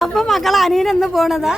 അപ്പൊ മക്കൾ അനിയനെന്ന് പോണതാ?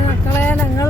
മക്കളെ ഞങ്ങൾ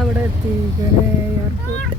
ഇവിടെ എത്തിയിരിക്കണേ എയർപോർട്ട്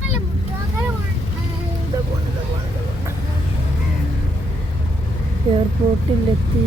എയർപോർട്ടിലെത്തി.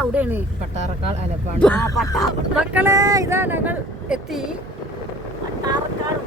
അവിടെയാണ് പട്ടാറക്കാൾ അലപ്പാണ്. മക്കളെ ഇതാ ഞങ്ങൾ എത്തി. വെച്ചാൽ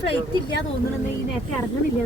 ഫ്ലൈറ്റ് ഇല്ല തോന്നുന്നു ഈ നേരത്തെ ഇറങ്ങണില്ല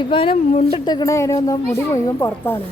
ദീപാനം മുണ്ടിട്ടിരിക്കണേനൊന്ന് മുടി മുഴുവൻ പുറത്താണ്.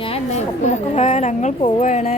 ഞാൻ ഞങ്ങൾ പോവുകയാണ്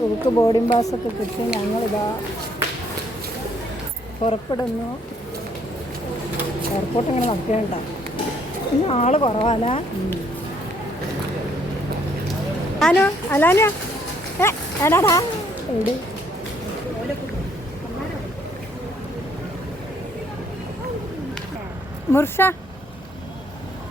നമുക്ക് ബോർഡിംഗ് പാസ്സൊക്കെ കിട്ടി. ഞങ്ങളിതാ പുറപ്പെടുന്നു. എയർപോർട്ട് ഇങ്ങനെ നടക്കേണ്ട പിന്നെ ആൾ കുറവാല ആനോ അലാനോ ഏ എടാടാ. എവിടെ മുർഷ.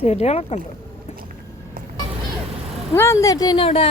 ചെടികളൊക്കെ ഉണ്ട്. നിങ്ങൾ എന്താ അവിടെ?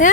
ഏ?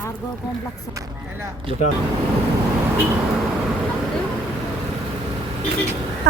Cargo complex.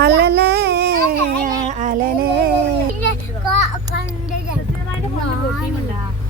അലലേ അലലേ.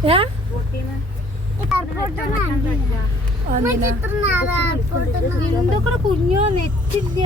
ഏ? എന്തൊക്കെ കുഞ്ഞോ? നെറ്റില്ല.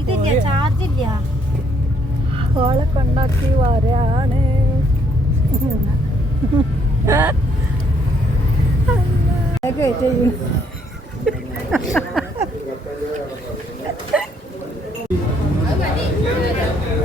ഇതില്ല ചാർജ് ഇല്ല കൊണ്ടാക്കി വരാണ്. ചെയ്യും.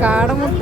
കാടമുട്ട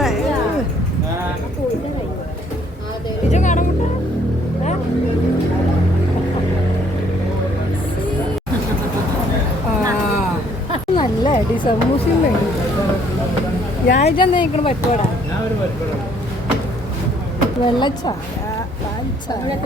അടി സമൂസയും വേണ്ടി വ്യാഴം നയിക്കണ പറ്റുവാടാ ഞാൻ ഒരു പരിപാടി? വെള്ളച്ചായ പാൽച്ചായ